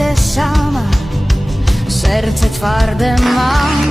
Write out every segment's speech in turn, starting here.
idę sama. Serce twarde mam.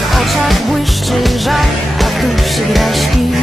W oczach błyszczy żal A w duszy gra śpi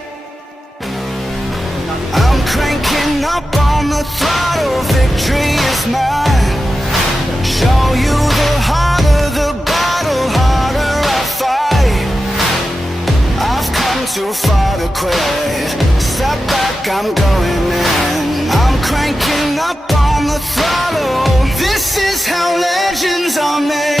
too far to quit. Step back, I'm going in. I'm cranking up on the throttle. This is how legends are made.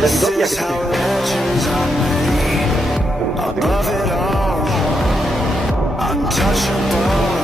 This is how legends are made. Above it all, untouchable,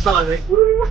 Stary, kurwa.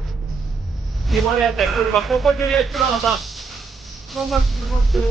Nie moje te kurwa, chłopakie jeszcze lata. No masz kurwa ty.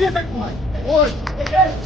Nie tak Oj,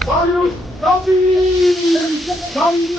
paniu, robi! Tam nie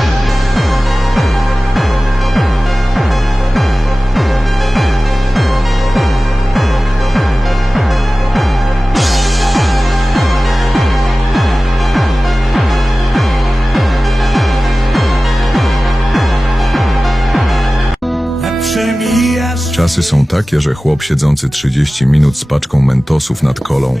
Są takie, że chłop siedzący 30 minut z paczką mentosów nad kolą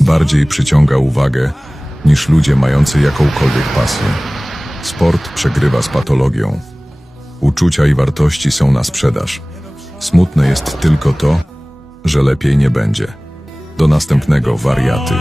bardziej przyciąga uwagę niż ludzie mający jakąkolwiek pasję. Sport przegrywa z patologią. Uczucia i wartości są na sprzedaż. Smutne jest tylko to, że lepiej nie będzie. Do następnego wariaty.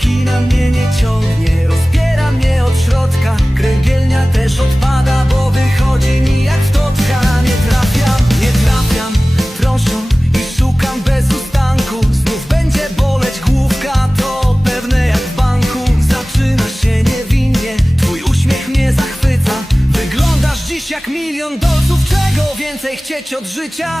Chcieć od życia?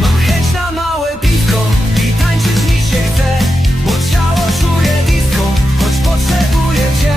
Mam chęć na małe piwko I tańczyć mi się chce Bo ciało czuje disco Choć potrzebuję cię.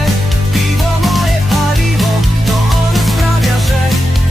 Piwo moje paliwo To ono sprawia, że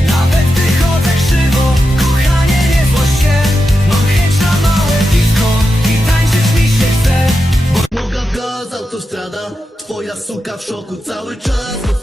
Nawet gdy chodzę krzywo. Kochanie nie złość się. Mam chęć na małe piwko I tańczyć mi się chce Noga w gaz, autostrada Twoja suka w szoku Cały czas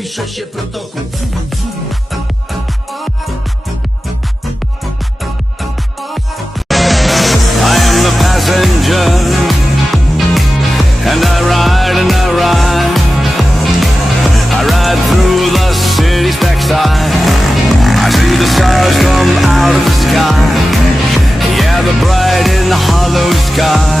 sky.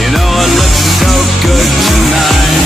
You know it looks so good tonight.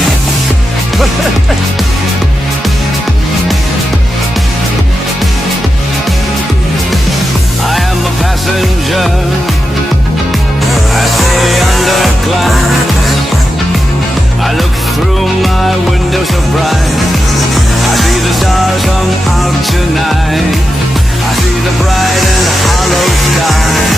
I am a passenger.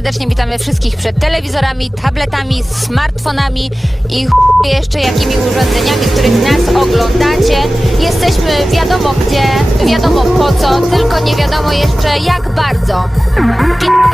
Serdecznie witamy wszystkich przed telewizorami, tabletami, smartfonami i jeszcze jakimi urządzeniami, których nas oglądacie. Jesteśmy wiadomo gdzie, wiadomo po co, tylko nie wiadomo jeszcze jak bardzo.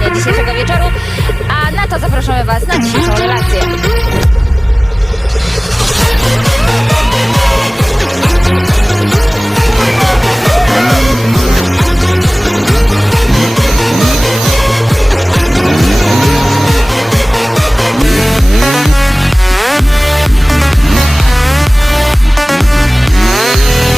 P- dzisiejszego wieczoru, a na to zapraszamy Was na dzisiejszą relację.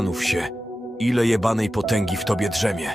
Zastanów się, ile jebanej potęgi w tobie drzemie.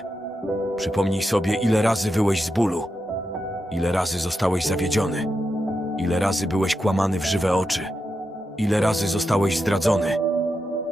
Przypomnij sobie, ile razy wyłeś z bólu, ile razy zostałeś zawiedziony, ile razy byłeś kłamany w żywe oczy, ile razy zostałeś zdradzony,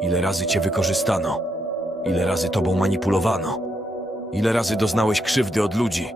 ile razy cię wykorzystano, ile razy tobą manipulowano, ile razy doznałeś krzywdy od ludzi,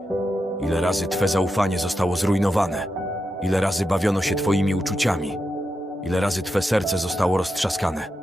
ile razy twe zaufanie zostało zrujnowane, ile razy bawiono się twoimi uczuciami, ile razy twe serce zostało roztrzaskane.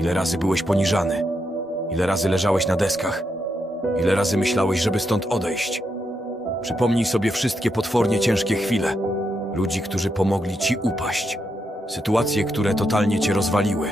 Ile razy byłeś poniżany? Ile razy leżałeś na deskach? Ile razy myślałeś, żeby stąd odejść? Przypomnij sobie wszystkie potwornie ciężkie chwile. Ludzi, którzy pomogli ci upaść. Sytuacje, które totalnie cię rozwaliły.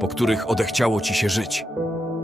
Po których odechciało ci się żyć.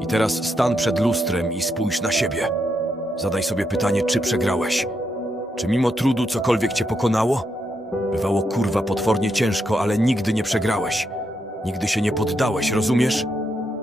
I teraz stan przed lustrem i spójrz na siebie. Zadaj sobie pytanie, czy przegrałeś? Czy mimo trudu cokolwiek cię pokonało? Bywało kurwa potwornie ciężko, ale nigdy nie przegrałeś. Nigdy się nie poddałeś, rozumiesz?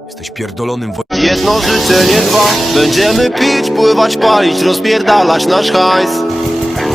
Jesteś pierdolonym wo... Jedno życzenie, dwa. Będziemy pić, pływać, palić, rozpierdalać nasz hajs.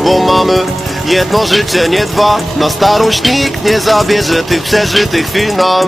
Bo mamy jedno życzenie, dwa. Na starość nikt nie zabierze tych przeżytych chwil nam.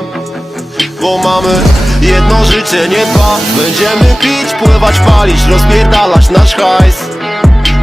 Bo mamy jedno życzenie, dwa. Będziemy pić, pływać, palić, rozpierdalać nasz hajs.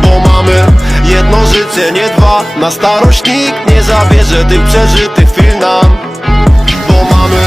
Bo mamy jedno życzenie, dwa. Na starość nikt nie zabierze tych przeżytych chwil nam mamy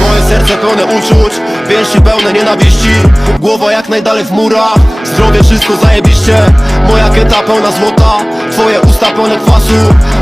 Moje serce pełne uczuć Więzi pełne nienawiści. Głowa jak najdalej w murach Zdrowie wszystko zajebiście. Moja kieta pełna złota Twoje usta pełne kwasu.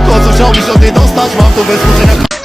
To co chciałbyś od niej dostać Mam to bez złudzenia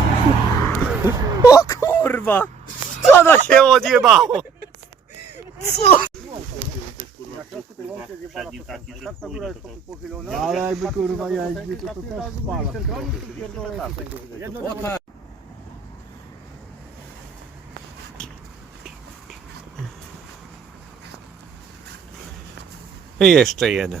I jeszcze jeden.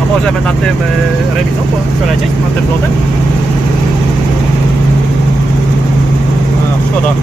A możemy na tym e, rewizą przelecieć? Na tym lodem? A, szkoda.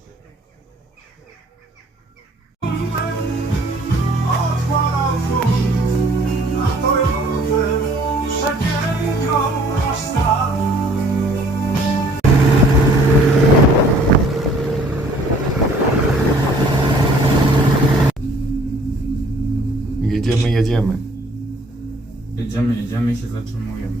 Się zatrzymujemy.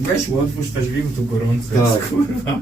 Weź otwórz te drzwi, bo tu gorąco Tak. jest, kurwa.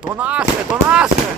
To nasze, to nasze!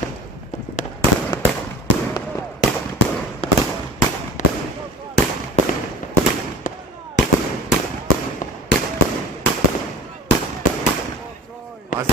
A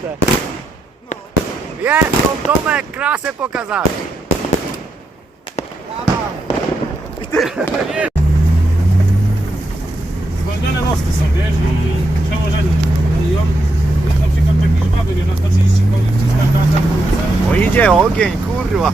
puste. Jest, Tom, Tomek, krasę pokazałeś. I tyle. Mosty są, wiesz, i przełożenie. I on, na przykład taki żwawy, wiesz, na 130 koni wciska gazem, O, idzie ogień, kurwa.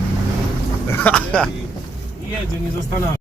i- i jedzie, nie zastanawia.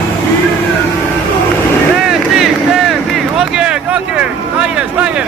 Ty, ty, ty, ty, ogień, ogień! Dajesz, dajesz!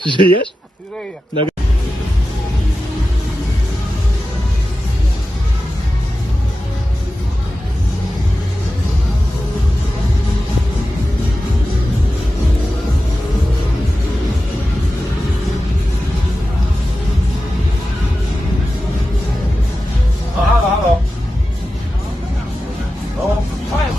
Halo,